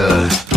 good.